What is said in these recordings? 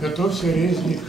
Готовься, резник.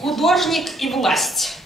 Художник и власть.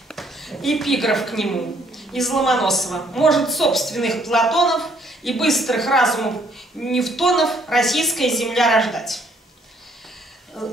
Эпиграф к нему из Ломоносова. Может собственных Платонов и быстрых разумов Нефтонов российская земля рождать.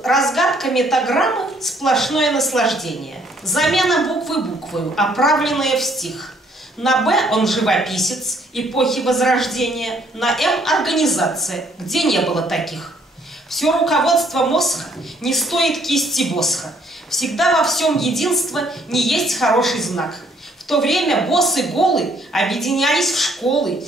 Разгадка метаграммы – сплошное наслаждение. Замена буквы буквою, оправленная в стих. На «Б» он живописец эпохи Возрождения, на «М» – организация, где не было таких. Все руководство Мосха не стоит кисти Босха. Всегда во всем единство не есть хороший знак. В то время боссы голы объединялись в школы,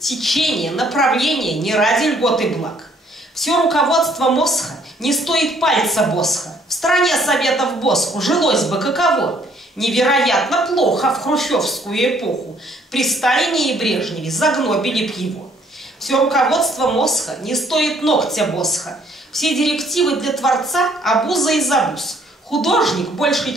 течения, направления не ради льгот и благ. Все руководство Мосха не стоит пальца Босха. В стране советов Босху жилось бы каково. Невероятно плохо в хрущевскую эпоху. При Сталине и Брежневе загнобили б его. Все руководство Мосха не стоит ногтя Босха. Все директивы для Творца – обуза и забуз. Художник большей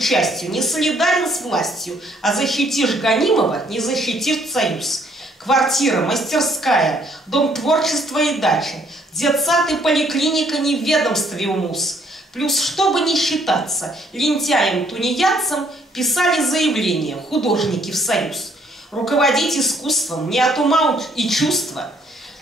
частью не солидарен с властью, а защитишь гонимого – не защитишь союз. Квартира, мастерская, дом творчества и дача, детсад и поликлиника не в ведомстве УМУС. Плюс, чтобы не считаться лентяем-тунеядцем, писали заявление художники в союз. Руководить искусством не от ума и чувства,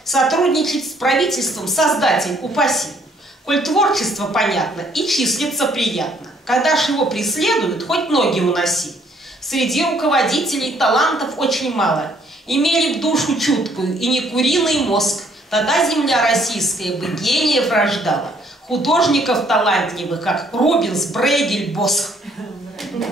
сотрудничать с правительством создатель упаси. Коль творчество понятно и числится приятно, когда ж его преследуют, хоть ноги уноси. Среди руководителей талантов очень мало. Имели б душу чуткую и не куриный мозг, тогда земля российская бы гениев рождала. Художников талантливых, как Рубинс, Брейгель, Босх. Вот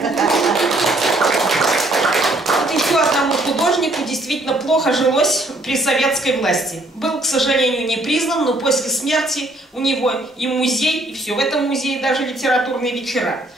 еще одному художнику действительно плохо жилось при советской власти. Был, к сожалению, не признан, но после смерти у него и музей, и все, в этом музее даже литературные вечера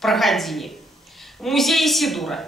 проходили. Музей Сидура.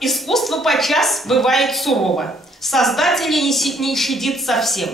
Искусство подчас бывает сурово. Создатели не щадит совсем.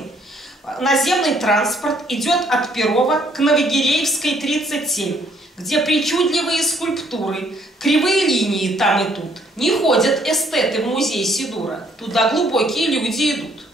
Наземный транспорт идет от Перова к Новогиреевской 37 где причудливые скульптуры, кривые линии там и тут. Не ходят эстеты в музей Сидура, туда глубокие люди идут.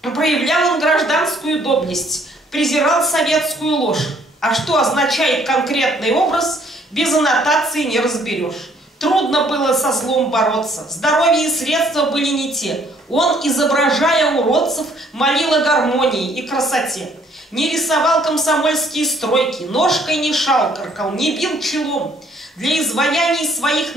Проявлял он гражданскую доблесть, презирал советскую ложь. А что означает конкретный образ, без аннотации не разберешь. Трудно было со злом бороться, здоровье и средства были не те. Он, изображая уродцев, молил о гармонии и красоте. Не рисовал комсомольские стройки, ножкой не шалкаркал, не бил челом. Для изваяний своих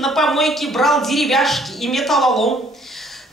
на помойке брал деревяшки и металлолом.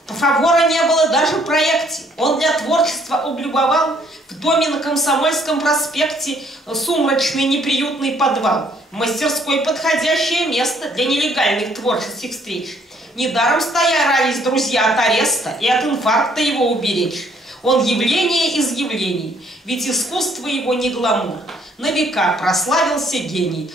Фавора не было даже в проекте. Он для творчества облюбовал в доме на Комсомольском проспекте сумрачный неприютный подвал. Мастерской подходящее место для нелегальных творческих встреч. Недаром стоярались друзья от ареста и от инфаркта его уберечь. Он явление из явлений, ведь искусство его не гламур. На века прославился гений,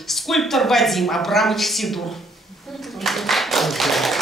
скульптор Вадим Абрамович Сидур. Thank.